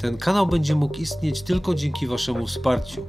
Ten kanał będzie mógł istnieć tylko dzięki Waszemu wsparciu.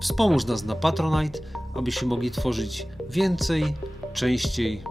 Wspomóż nas na Patronite, abyśmy mogli tworzyć więcej, częściej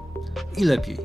i lepiej.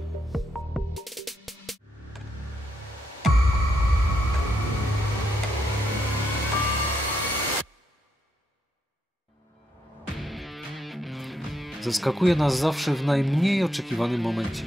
Zaskakuje nas zawsze w najmniej oczekiwanym momencie.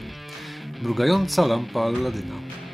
Mrugająca lampa Alladyna.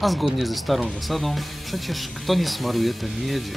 A zgodnie ze starą zasadą, przecież kto nie smaruje, ten nie jedzie.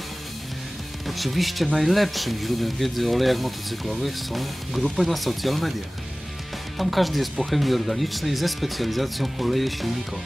Oczywiście najlepszym źródłem wiedzy o olejach motocyklowych są grupy na social mediach. Tam każdy jest po chemii organicznej ze specjalizacją oleje silnikowe.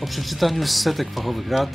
Po przeczytaniu setek fachowych rad,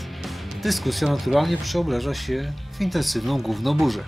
dyskusja naturalnie przeobraża się w intensywną gównoburzę.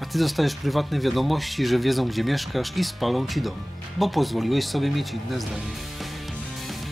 A ty dostajesz prywatne wiadomości, że wiedzą gdzie mieszkasz i spalą ci dom, bo pozwoliłeś sobie mieć inne zdanie.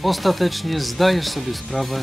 Ostatecznie zdajesz sobie sprawę,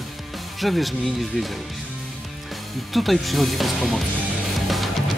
że wiesz mniej niż wiedziałeś. I tutaj przychodzi bez pomocy.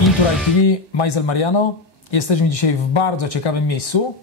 Inturai TV, Majzel Mariano. Jesteśmy dzisiaj w bardzo ciekawym miejscu.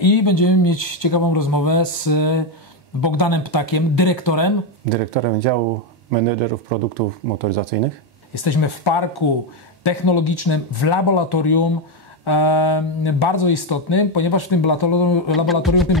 I będziemy mieć ciekawą rozmowę z Bogdanem Ptakiem, dyrektorem. Dyrektorem działu menedżerów produktów motoryzacyjnych. Jesteśmy w parku technologicznym, w laboratorium bardzo istotnym, ponieważ w tym laboratorium, laboratorium, tym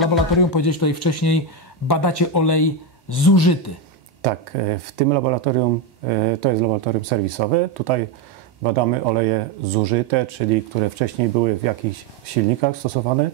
laboratorium, powiedziałeś tutaj wcześniej, badacie olej zużyty. Tak, e, w tym laboratorium, e, to jest laboratorium serwisowe, tutaj badamy oleje zużyte, czyli które wcześniej były w jakichś silnikach stosowane,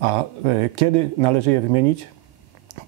a e, kiedy należy je wymienić,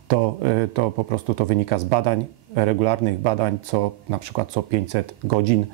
to, to po prostu to wynika z badań, regularnych badań, co na przykład co 500 godzin.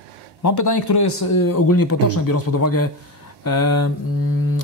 Mam pytanie, które jest ogólnie potoczne, biorąc pod uwagę e,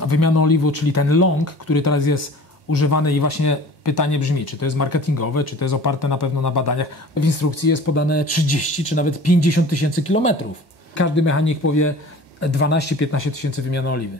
wymianę oliwu, czyli ten long, który teraz jest używany i właśnie pytanie brzmi, czy to jest marketingowe, czy to jest oparte na pewno na badaniach. W instrukcji jest podane 30 czy nawet 50 tysięcy kilometrów. Każdy mechanik powie 12-15 tysięcy wymiany oliwy.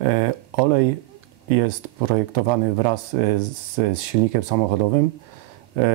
E, olej jest projektowany wraz e, z, z silnikiem samochodowym.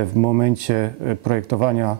W momencie projektowania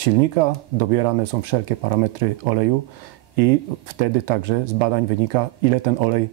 silnika dobierane są wszelkie parametry oleju i wtedy także z badań wynika, ile ten olej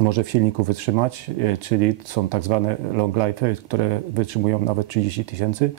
może w silniku wytrzymać, czyli są tak zwane long life, które wytrzymują nawet 30 tysięcy.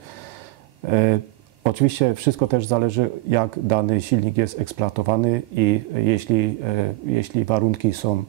Oczywiście wszystko też zależy, jak dany silnik jest eksploatowany i jeśli, jeśli warunki są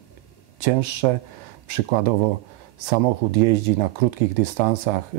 cięższe, przykładowo samochód jeździ na krótkich dystansach,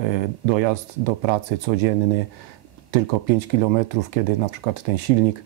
dojazd do pracy codzienny tylko 5 km, kiedy na przykład ten silnik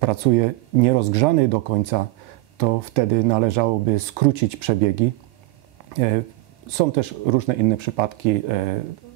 pracuje nierozgrzany do końca, to wtedy należałoby skrócić przebiegi. Są też różne inne przypadki.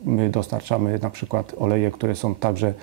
My dostarczamy na przykład oleje, które są także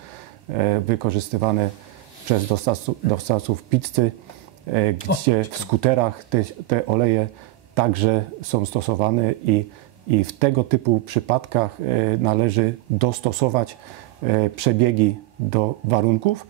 wykorzystywane przez dostawców, dostawców pizzy, gdzie w skuterach te, te oleje także są stosowane i, i w tego typu przypadkach należy dostosować przebiegi do warunków,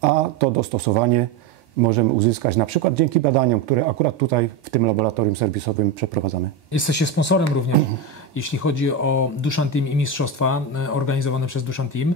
a to dostosowanie możemy uzyskać na przykład dzięki badaniom, które akurat tutaj w tym laboratorium serwisowym przeprowadzamy. Jesteście sponsorem również, jeśli chodzi o Dushan Team i mistrzostwa organizowane przez Dushan Team.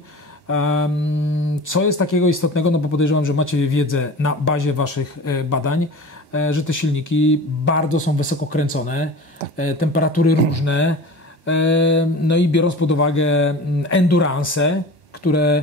Co jest takiego istotnego, no bo podejrzewam, że macie wiedzę na bazie waszych badań, że te silniki bardzo są wysoko kręcone, tak. temperatury różne, no i biorąc pod uwagę endurance, które,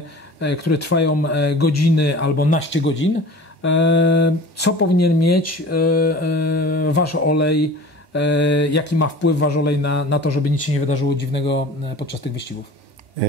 które trwają godziny albo naście godzin, co powinien mieć wasz olej, jaki ma wpływ wasz olej na, na to, żeby nic się nie wydarzyło dziwnego podczas tych wyścigów?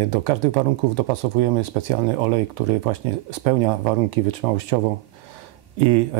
Do każdych warunków dopasowujemy specjalny olej, który właśnie spełnia warunki wytrzymałościowo i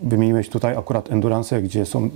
wymieniłeś tutaj akurat endurance, gdzie są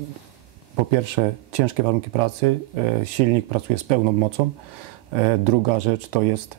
po pierwsze ciężkie warunki pracy, silnik pracuje z pełną mocą. Druga rzecz to jest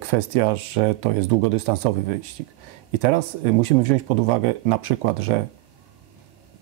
kwestia, że to jest długodystansowy wyścig. I teraz musimy wziąć pod uwagę na przykład, że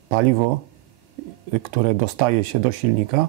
paliwo, które dostaje się do silnika,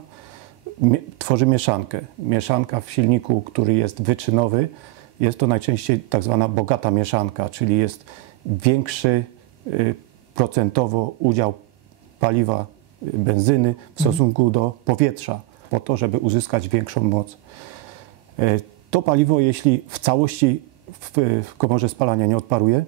tworzy mieszankę. Mieszanka w silniku, który jest wyczynowy, jest to najczęściej tak zwana bogata mieszanka, czyli jest większy procentowo udział paliwa benzyny w stosunku do powietrza, po to, żeby uzyskać większą moc. To paliwo, jeśli w całości w komorze spalania nie odparuje,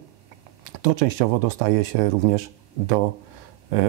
to częściowo dostaje się również do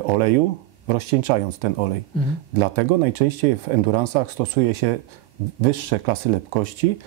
oleju rozcieńczając ten olej. Dlatego najczęściej w enduransach stosuje się wyższe klasy lepkości,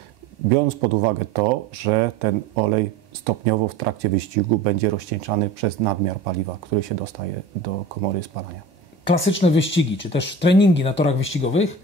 biorąc pod uwagę to, że ten olej stopniowo w trakcie wyścigu będzie rozcieńczany przez nadmiar paliwa, który się dostaje do komory spalania. Klasyczne wyścigi, czy też treningi na torach wyścigowych.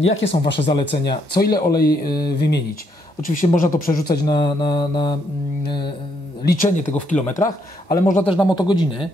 Jakie są Wasze zalecenia? Co ile olej y, wymienić? Oczywiście można to przerzucać na, na, na mm, e, liczenie tego w kilometrach, ale można też na motogodziny.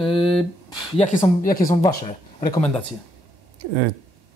Y, Jakie są, jakie są Wasze rekomendacje?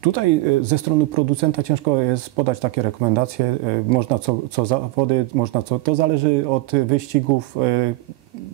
Tutaj e, ze strony producenta ciężko jest podać takie rekomendacje. E, Można co, co zawody, można co. To zależy od wyścigów. E,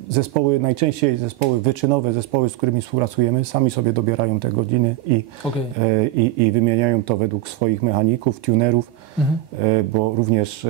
Zespoły, najczęściej zespoły wyczynowe, zespoły, z którymi współpracujemy, sami sobie dobierają te godziny i, e, i, i wymieniają to według swoich mechaników, tunerów, e, bo również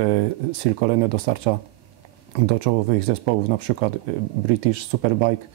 Silcolene dostarcza do czołowych zespołów, na przykład British Superbike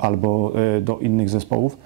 albo do innych zespołów.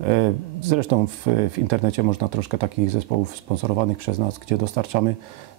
E, Zresztą w, w internecie można troszkę takich zespołów sponsorowanych przez nas, gdzie dostarczamy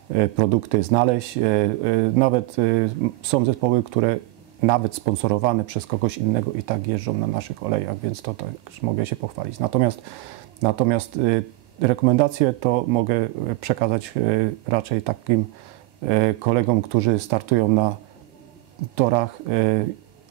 e, produkty znaleźć. E, Nawet są zespoły, które nawet sponsorowane przez kogoś innego i tak jeżdżą na naszych olejach, więc to też mogę się pochwalić. Natomiast, natomiast rekomendacje to mogę przekazać raczej takim kolegom, którzy startują na torach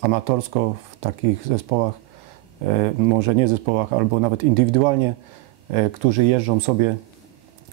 amatorsko w takich zespołach, może nie zespołach, albo nawet indywidualnie, e, którzy jeżdżą sobie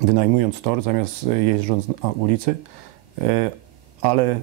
wynajmując tor zamiast e, jeżdżąc na ulicy. E, Ale e,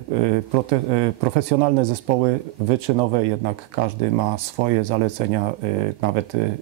e, profesjonalne zespoły wyczynowe jednak każdy ma swoje zalecenia, e, nawet e,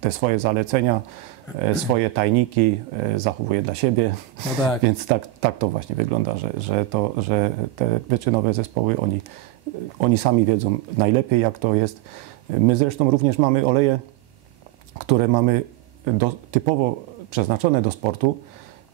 te swoje zalecenia, e, swoje tajniki e, zachowuje dla siebie. No tak. Więc tak, tak to właśnie wygląda, że, że, to, że te wyczynowe zespoły, oni, oni sami wiedzą najlepiej, jak to jest. My zresztą również mamy oleje, które mamy do, typowo przeznaczone do sportu.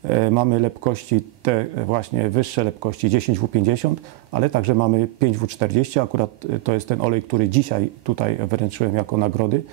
E, Mamy lepkości, te właśnie wyższe lepkości 10W50, ale także mamy 5W40. Akurat e, to jest ten olej, który dzisiaj tutaj wręczyłem jako nagrody.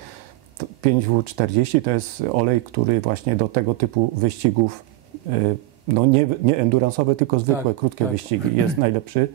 To 5W40 to jest olej, który właśnie do tego typu wyścigów, e, no nie, nie endurance'owe, tylko zwykłe, Tak, krótkie tak. wyścigi, jest najlepszy.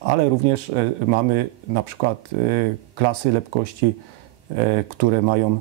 Ale również e, mamy na przykład e, klasy lepkości, e, które mają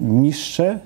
niższe,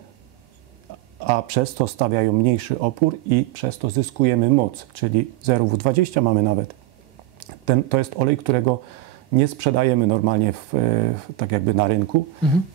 a przez to stawiają mniejszy opór i przez to zyskujemy moc, czyli 0W20 mamy nawet. Ten, to jest olej, którego nie sprzedajemy normalnie w, w, tak jakby na rynku.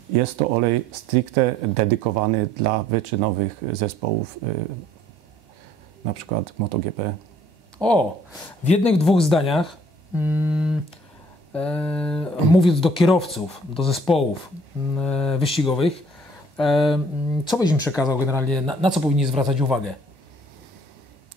Jest to olej stricte dedykowany dla wyczynowych zespołów, na przykład MotoGP. O, w jednych, dwóch zdaniach, mm, e, mówiąc do kierowców, do zespołów mm, e, wyścigowych, e, mm, co byś im przekazał generalnie, na, na co powinni zwracać uwagę?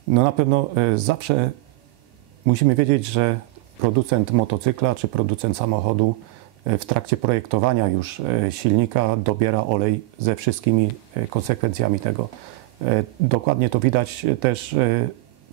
No na pewno zawsze musimy wiedzieć, że producent motocykla czy producent samochodu w trakcie projektowania już silnika dobiera olej ze wszystkimi konsekwencjami tego. Dokładnie to widać też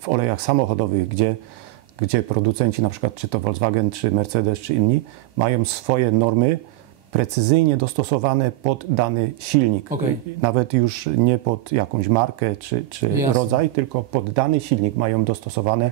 w olejach samochodowych, gdzie, gdzie producenci, na przykład czy to Volkswagen, czy Mercedes, czy inni, mają swoje normy precyzyjnie dostosowane pod dany silnik. Okej. Nawet już nie pod jakąś markę czy, czy Jasne. rodzaj, tylko pod dany silnik mają dostosowane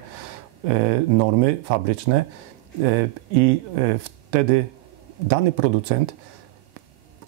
e, normy fabryczne e, i e, wtedy dany producent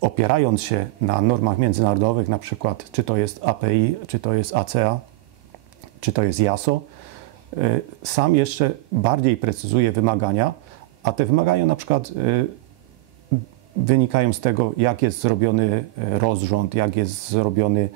opierając się na normach międzynarodowych, na przykład czy to jest API, czy to jest ACA, czy to jest JASO, e, sam jeszcze bardziej precyzuje wymagania, a te wymagania na przykład e, wynikają z tego, jak jest zrobiony e, rozrząd, jak jest zrobiony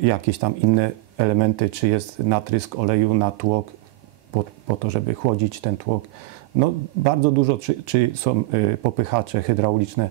jakieś tam inne elementy, czy jest natrysk oleju na tłok po, po to, żeby chłodzić ten tłok. No, bardzo dużo, czy, czy są popychacze hydrauliczne.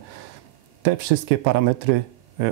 Te wszystkie parametry,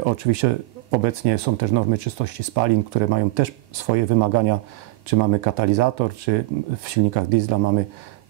oczywiście obecnie są też normy czystości spalin, które mają też swoje wymagania, czy mamy katalizator, czy w silnikach diesla mamy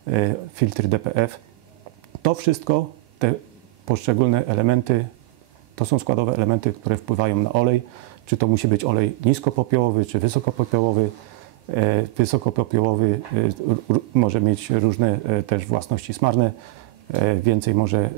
e, filtry DPF. To wszystko, te poszczególne elementy, to są składowe elementy, które wpływają na olej. Czy to musi być olej niskopopiołowy, czy wysokopopiołowy. E, Wysokopopiołowy e, może mieć różne też własności smarne, więcej może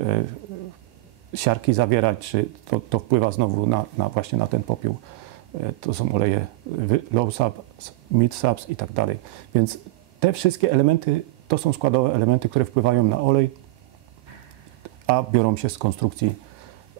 siarki zawierać, czy to, to wpływa znowu na, na właśnie na ten popiół. E, To są oleje low subs, mid subs i tak dalej. Więc te wszystkie elementy to są składowe elementy, które wpływają na olej, a biorą się z konstrukcji,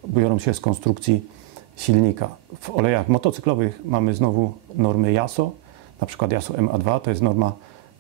biorą się z konstrukcji silnika. W olejach motocyklowych mamy znowu normy JASO, na przykład JASO MA2 to jest norma,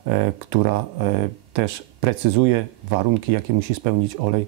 e, która e, też precyzuje warunki, jakie musi spełnić olej,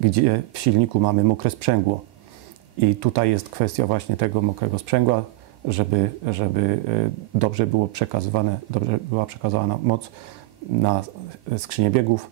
gdzie w silniku mamy mokre sprzęgło. I tutaj jest kwestia właśnie tego mokrego sprzęgła, żeby, żeby dobrze było przekazywane, dobrze była przekazywana moc na skrzynię biegów.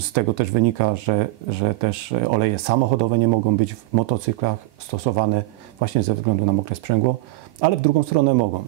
Z tego też wynika, że, że też oleje samochodowe nie mogą być w motocyklach stosowane właśnie ze względu na mokre sprzęgło, ale w drugą stronę mogą.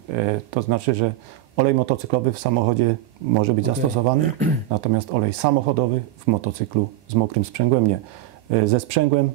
To znaczy, że olej motocyklowy w samochodzie może być okay. zastosowany, natomiast olej samochodowy w motocyklu z mokrym sprzęgłem nie. Ze sprzęgłem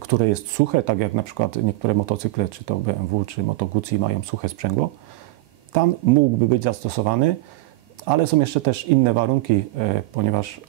które jest suche, tak jak na przykład niektóre motocykle, czy to BMW, czy Moto Guzzi mają suche sprzęgło, tam mógłby być zastosowany, ale są jeszcze też inne warunki, e, ponieważ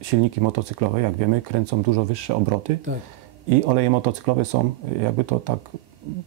silniki motocyklowe, jak wiemy, kręcą dużo wyższe obroty tak. i oleje motocyklowe są, jakby to tak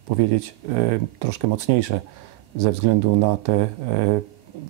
powiedzieć, e, troszkę mocniejsze ze względu na te e,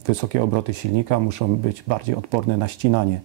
wysokie obroty silnika, muszą być bardziej odporne na ścinanie.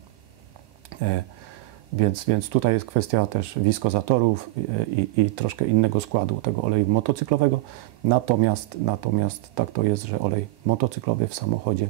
Więc, więc tutaj jest kwestia też wiskozatorów i, i, troszkę innego składu tego oleju motocyklowego. Natomiast, natomiast tak to jest, że olej motocyklowy w samochodzie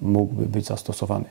mógłby być zastosowany.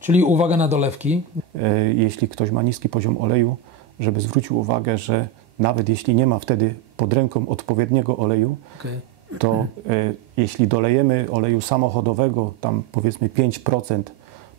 Czyli uwaga na dolewki. E, jeśli ktoś ma niski poziom oleju, żeby zwrócił uwagę, że nawet jeśli nie ma wtedy pod ręką odpowiedniego oleju, okay. To e, jeśli dolejemy oleju samochodowego, tam powiedzmy 5%,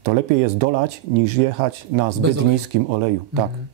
to lepiej jest dolać niż jechać na zbyt niskim oleju. Tak. Mhm.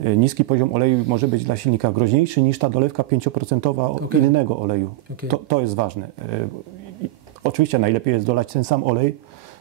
E, niski poziom oleju może być dla silnika groźniejszy niż ta dolewka 5% okay. innego oleju. Okay. To, to jest ważne. Oczywiście najlepiej jest dolać ten sam olej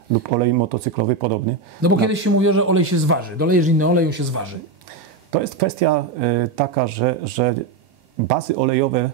lub olej motocyklowy podobny. No bo kiedyś się mówiło, że olej się zważy. Dolejesz inny olej, on się zważy. To jest kwestia y, taka, że, że bazy olejowe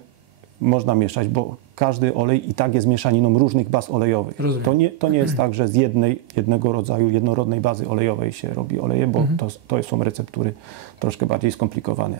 można mieszać, bo każdy olej i tak jest mieszaniną różnych baz olejowych. To nie, to nie jest tak, że z jednej, jednego rodzaju, jednorodnej bazy olejowej się robi oleje, bo mhm. to, to są receptury troszkę bardziej skomplikowane.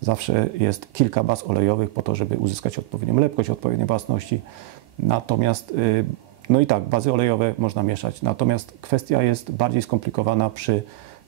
Zawsze jest kilka baz olejowych po to, żeby uzyskać odpowiednią lepkość, odpowiednie własności. Natomiast, y, no i tak, bazy olejowe można mieszać. Natomiast kwestia jest bardziej skomplikowana przy,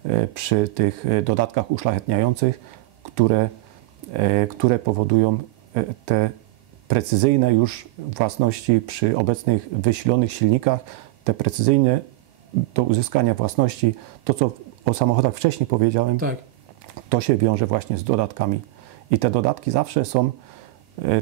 y, przy tych y, dodatkach uszlachetniających, które, które powodują te precyzyjne już własności przy obecnych wysilonych silnikach, te precyzyjne do uzyskania własności, to co o samochodach wcześniej powiedziałem, tak. to się wiąże właśnie z dodatkami. I te dodatki zawsze są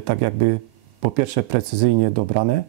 tak jakby po pierwsze precyzyjnie dobrane,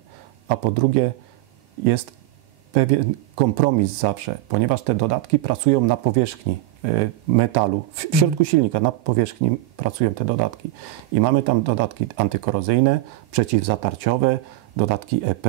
a po drugie jest pewien kompromis zawsze, ponieważ te dodatki pracują na powierzchni y, metalu, w środku mhm. silnika, na powierzchni pracują te dodatki. I mamy tam dodatki antykorozyjne, przeciwzatarciowe, dodatki EP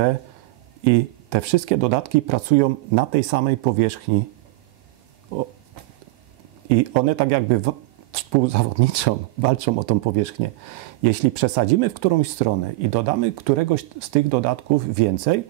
i te wszystkie dodatki pracują na tej samej powierzchni. I one tak jakby współzawodniczą, walczą o tą powierzchnię. Jeśli przesadzimy w którąś stronę i dodamy któregoś z tych dodatków więcej,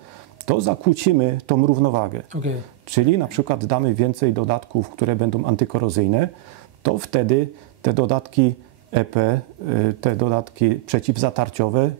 to zakłócimy tą równowagę. Okay. Czyli na przykład damy więcej dodatków, które będą antykorozyjne, to wtedy te dodatki EP, y, te dodatki przeciwzatarciowe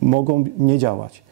mogą nie działać.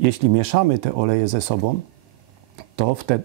Jeśli mieszamy te oleje ze sobą, to wtedy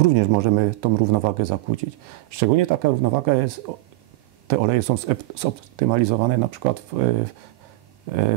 również możemy tą równowagę zakłócić. Szczególnie taka równowaga jest te oleje są zoptymalizowane na przykład w,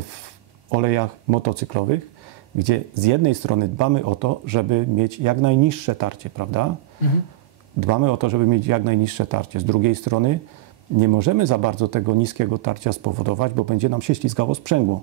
w olejach motocyklowych, gdzie z jednej strony dbamy o to, żeby mieć jak najniższe tarcie, prawda? Mhm. Dbamy o to, żeby mieć jak najniższe tarcie. Z drugiej strony nie możemy za bardzo tego niskiego tarcia spowodować, bo będzie nam się ślizgało sprzęgło.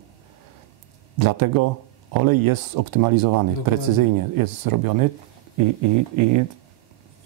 Dlatego olej jest optymalizowany, Dokładnie. precyzyjnie jest zrobiony i, i, i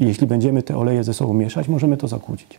jeśli będziemy te oleje ze sobą mieszać, możemy to zakłócić.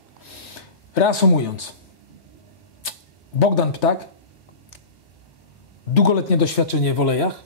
Reasumując, Bogdan Ptak, długoletnie doświadczenie w olejach.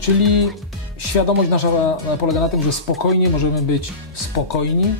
Czyli świadomość nasza polega na tym, że spokojnie możemy być spokojni,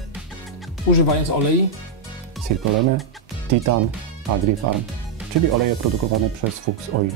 używając olei. Circolene, Titan, AgriFarm, czyli oleje produkowane przez Fuchs Oil.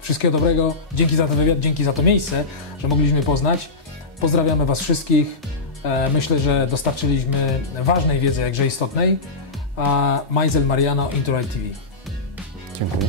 Wszystkiego dobrego. Dzięki za ten wywiad, dzięki za to miejsce, że mogliśmy poznać. Pozdrawiamy Was wszystkich. E, myślę, że dostarczyliśmy ważnej wiedzy, jakże istotnej. Majzel Mariano, Interact TV. Dziękuję.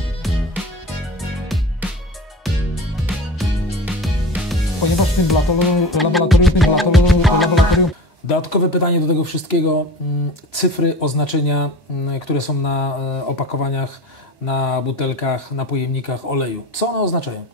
Ponieważ w tym laboratorium, laboratorium, tym laboratorium, laboratorium Dodatkowe pytanie do tego wszystkiego. mm, Cyfry, oznaczenia, mm, które są na e, opakowaniach, na butelkach, na pojemnikach oleju. Co one oznaczają?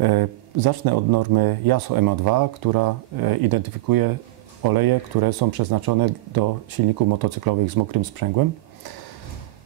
E, Zacznę od normy JASO MA2, która e, identyfikuje oleje, które są przeznaczone do silników motocyklowych z mokrym sprzęgłem.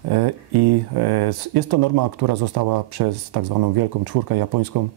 E, I e, jest to norma, która została przez tak zwaną Wielką Czwórkę Japońską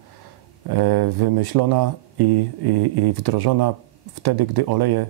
wymyślona i, i, i wdrożona wtedy, gdy oleje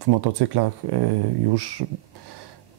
w- motocyklach już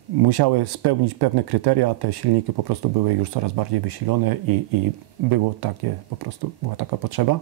musiały spełnić pewne kryteria, te silniki po prostu były już coraz bardziej wysilone i, i było takie, po prostu była taka potrzeba.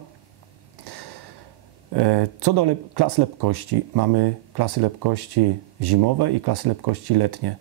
E, Co do klas lepkości, mamy klasy lepkości zimowe i klasy lepkości letnie.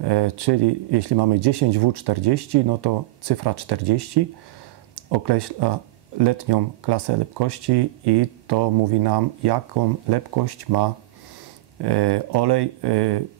E, Czyli jeśli mamy 10W40, no to cyfra 40 określa letnią klasę lepkości i to mówi nam, jaką lepkość ma olej e,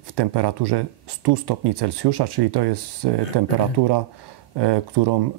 w temperaturze 100 stopni Celsjusza, czyli to jest e, temperatura, e, którą e,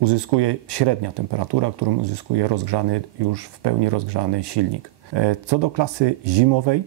uzyskuje średnia temperatura, którą uzyskuje rozgrzany, już w pełni rozgrzany silnik. E, Co do klasy zimowej,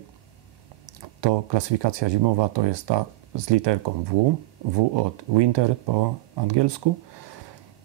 to klasyfikacja zimowa to jest ta z literką W, W od winter po angielsku.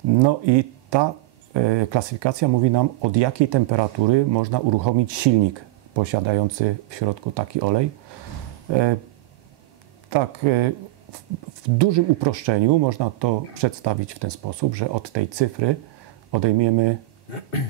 No i ta e, klasyfikacja mówi nam, od jakiej temperatury można uruchomić silnik posiadający w środku taki olej. E, Tak, e, w, dużym uproszczeniu można to przedstawić w ten sposób, że od tej cyfry odejmiemy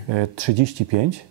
e, 35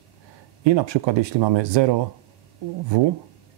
i na przykład jeśli mamy 0W,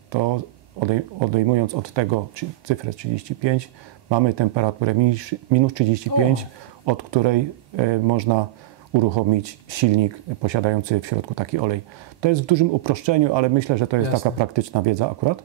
to odej- odejmując od tego cyfrę 35, mamy temperaturę minus, minus 35, od której e, można uruchomić silnik posiadający w środku taki olej. To jest w dużym uproszczeniu, ale myślę, że to jest Jasne. taka praktyczna wiedza akurat.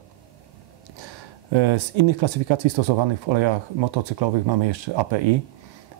E, Z innych klasyfikacji stosowanych w olejach motocyklowych mamy jeszcze API.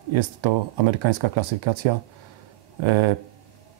Jest to amerykańska klasyfikacja e,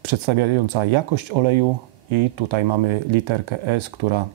przedstawiająca jakość oleju i tutaj mamy literkę S, która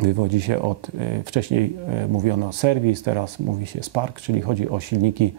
wywodzi się od, e, wcześniej mówiono serwis, teraz mówi się spark, czyli chodzi o silniki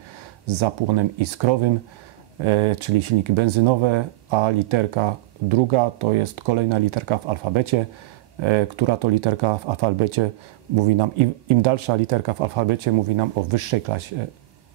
z zapłonem iskrowym, czyli silniki benzynowe, a literka druga to jest kolejna literka w alfabecie, e, która to literka w alfabecie mówi nam, im, im dalsza literka w alfabecie mówi nam o wyższej klasie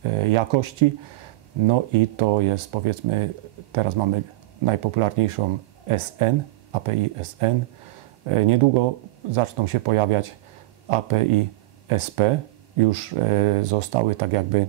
e, jakości, no i to jest powiedzmy, teraz mamy najpopularniejszą SN, API SN. E, Niedługo zaczną się pojawiać API SP. Już e, zostały tak jakby e,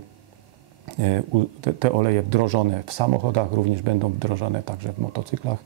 te, te oleje wdrożone w samochodach, również będą wdrożone także w motocyklach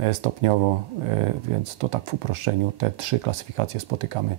e, stopniowo, e, więc to tak w uproszczeniu te trzy klasyfikacje spotykamy,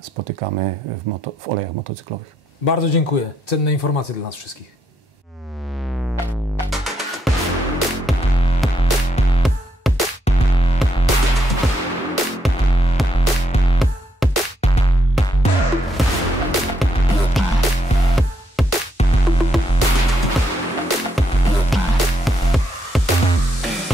spotykamy w, moto, w olejach motocyklowych. Bardzo dziękuję. Cenne informacje dla nas wszystkich.